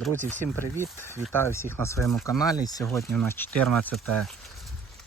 Друзі, всім привіт! Вітаю всіх на своєму каналі. Сьогодні у нас 14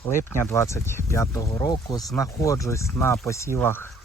липня 2025 року. Знаходжусь на посівах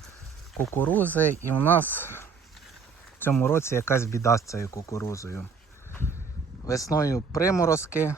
кукурузи і у нас в цьому році якась біда з цією кукурузою. Весною приморозки,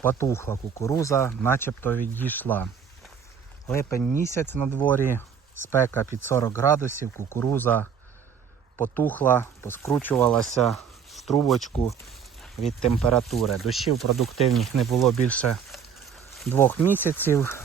потухла кукуруза, начебто відійшла. Липень місяць на дворі, спека під 40 градусів, кукуруза потухла, поскручувалася в трубочку від температури. Дощів продуктивних не було більше двох місяців.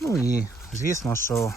Ну і звісно, що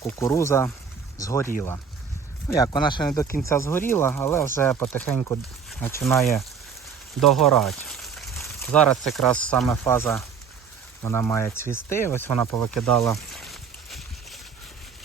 кукуруза згоріла. Ну як, вона ще не до кінця згоріла, але вже потихеньку починає догорати. Зараз якраз саме фаза вона має цвісти. Ось вона повикидала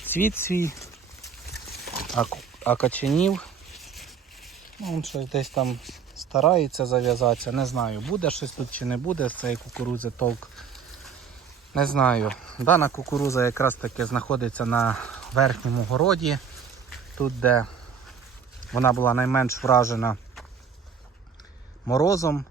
цвіт свій, а, качанів. Ну, він щось десь там старається зав'язатися. Не знаю, буде щось тут чи не буде з цієї кукурудзи толк. Не знаю. Дана кукуруза якраз таки знаходиться на верхньому городі, тут де вона була найменш вражена морозом.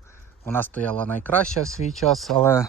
Вона стояла найкраще в свій час, але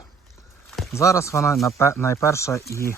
зараз вона найперша і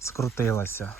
скрутилася.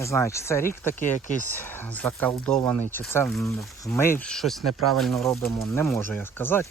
Не знаю, чи це рік такий якийсь заколдований, чи це ми щось неправильно робимо, не можу я сказати.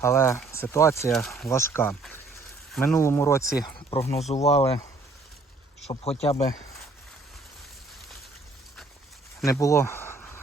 Але ситуація важка. Минулому році прогнозували, щоб хоча б не було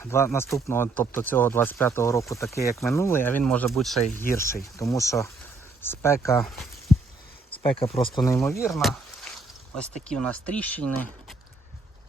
наступного, тобто цього 25-го року такий, як минулий, а він може бути ще й гірший, тому що спека, спека просто неймовірна. Ось такі у нас тріщини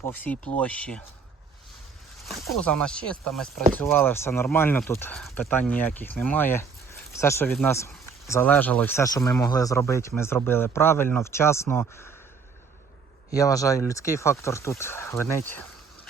по всій площі. Кукуруза в нас чиста, ми спрацювали, все нормально, тут питань ніяких немає. Все, що від нас залежало, і все, що ми могли зробити, ми зробили правильно, вчасно. Я вважаю, людський фактор тут винить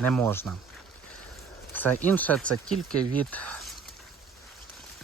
не можна. Все інше це тільки від,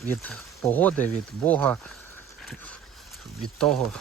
від погоди, від Бога, від того,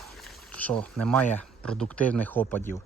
що немає продуктивних опадів.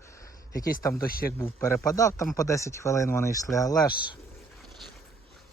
Якийсь там дощик був перепадав, там по 10 хвилин вони йшли, але ж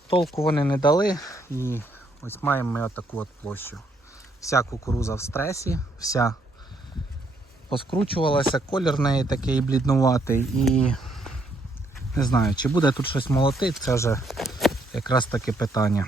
толку вони не дали. І ось маємо ми отаку от площу. Вся кукуруза в стресі, вся поскручувалася, колір неї такий бліднуватий і не знаю, чи буде тут щось молотити, це вже якраз таке питання.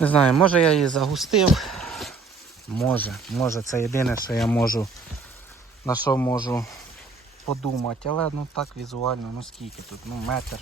Не знаю, може я її загустив. Може, може, це єдине, що я можу, на що можу подумати, але ну так візуально, ну скільки тут, ну метр.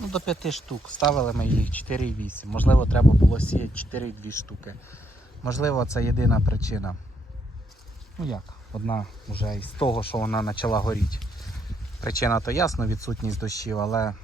Ну до 5 штук. Ставили ми їх 4,8. Можливо, треба було сіяти 4,2 штуки. Можливо, це єдина причина. Ну як, одна вже із того, що вона почала горіти. Причина то ясно, відсутність дощів, але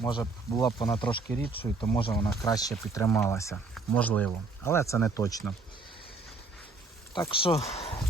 може була б вона трошки рідшою, то може вона краще підтрималася. Можливо, але це не точно. Так що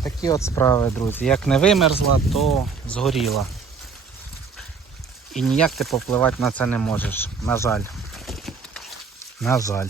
такі от справи, друзі. Як не вимерзла, то згоріла. І ніяк ти повпливати на це не можеш. На жаль. На жаль.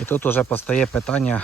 І тут уже постає питання,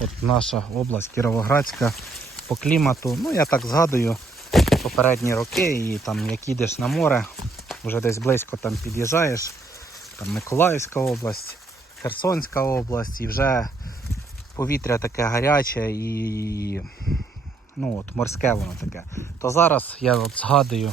от наша область Кіровоградська по клімату. Ну я так згадую попередні роки і там як їдеш на море, вже десь близько там під'їжджаєш, там Миколаївська область, Херсонська область, і вже повітря таке гаряче і ну от морське воно таке. То зараз я от згадую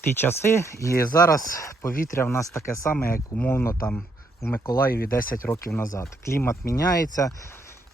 ті часи, і зараз повітря в нас таке саме, як умовно там у Миколаєві 10 років назад. Клімат міняється.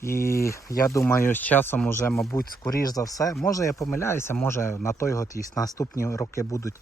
І я думаю, з часом уже, мабуть, скоріш за все, може я помиляюся, може на той год і наступні роки будуть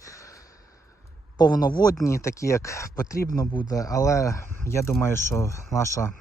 повноводні, такі як потрібно буде, але я думаю, що наша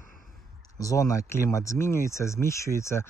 зона, клімат змінюється, зміщується,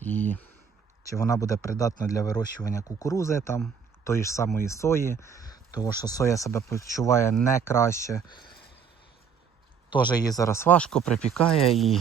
і чи вона буде придатна для вирощування кукурузи, там, тої ж самої сої, тому що соя себе почуває не краще. Теж її зараз важко, припікає і,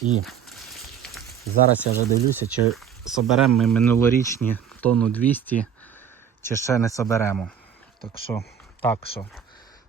і зараз я вже дивлюся, чи соберемо ми минулорічні тонну 200, чи ще не соберемо. Так що, так що,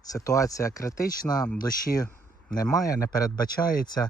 ситуація критична, дощі немає, не передбачається.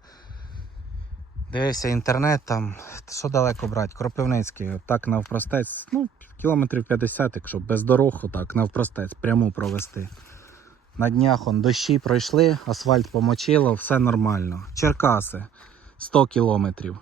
Дивився інтернет, там, що далеко брати, Кропивницький, так навпростець, ну, кілометрів 50, якщо без дорог, отак, навпростець, пряму провести. На днях он дощі пройшли, асфальт помочило, все нормально. Черкаси 100 кілометрів.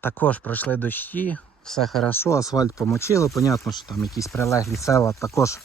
Також пройшли дощі, все хорошо, асфальт помочило. Понятно, що там якісь прилеглі села також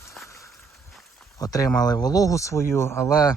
отримали вологу свою, але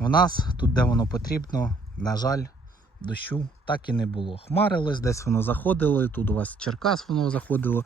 у нас тут, де воно потрібно, на жаль, дощу так і не було. Хмарилось, десь воно заходило, тут у вас Черкас воно заходило,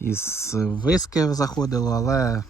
із Виски заходило, але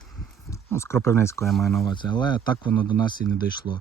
ну, з Кропивницького я маю на увазі, але так воно до нас і не дійшло.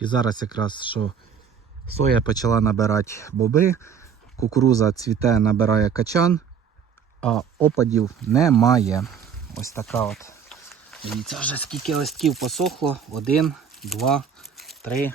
І зараз якраз що соя почала набирати боби, кукуруза цвіте, набирає качан, а опадів немає. Ось така от. Дивіться, вже скільки листків посохло. Один, два, три,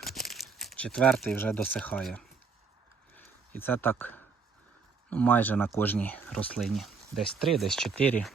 четвертий вже досихає. І це так ну, майже на кожній рослині. Десь три, десь чотири.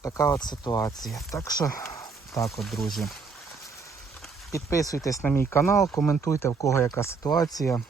Така от ситуація. Так що, так от, друзі. Підписуйтесь на мій канал, коментуйте, в кого яка ситуація.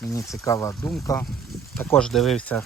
Мені цікава думка. Також дивився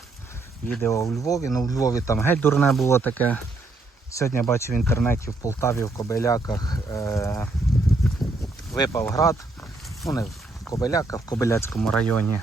відео у Львові. Ну, у Львові там геть дурне було таке. Сьогодні я бачив в інтернеті в Полтаві, в Кобиляках е- випав град. Ну не в Кобиляках, в Кобиляцькому районі.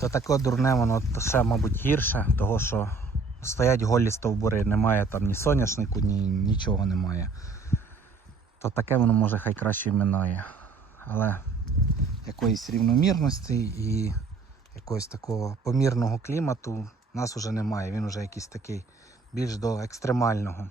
То таке дурне, воно ще, мабуть, гірше, того що стоять голі стовбури, немає там ні соняшнику, ні нічого немає. То таке воно може хай краще і минає. Але якоїсь рівномірності і якогось такого помірного клімату нас вже немає. Він вже якийсь такий більш до екстремального.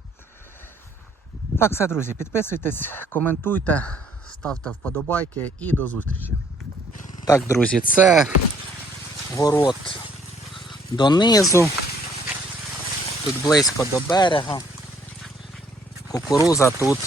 Так, все, друзі, підписуйтесь, коментуйте, ставте вподобайки і до зустрічі. Так, друзі, це ворот донизу. Тут близько до берега. Кукуруза тут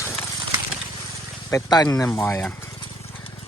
питань немає.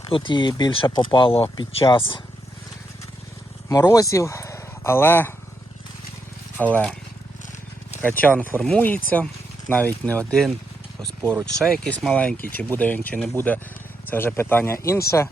Тут її більше попало під час морозів, але, але качан формується, навіть не один, ось поруч ще якийсь маленький, чи буде він, чи не буде, це вже питання інше.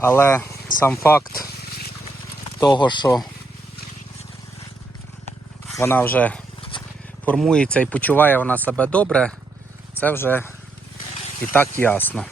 Але сам факт того, що вона вже формується і почуває вона себе добре, це вже і так ясно.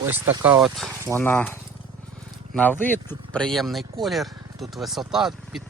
Ось така от вона на вид, тут приємний колір, тут висота під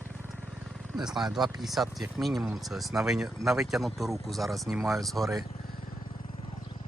не знаю, 2,50 як мінімум. Це ось на, виня- на витягнуту руку зараз знімаю згори.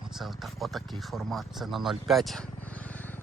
Оце отак, отакий формат, це на 0,5,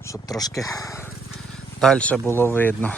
щоб трошки далі було видно.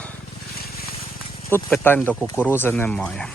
Тут питань до кукурузи немає.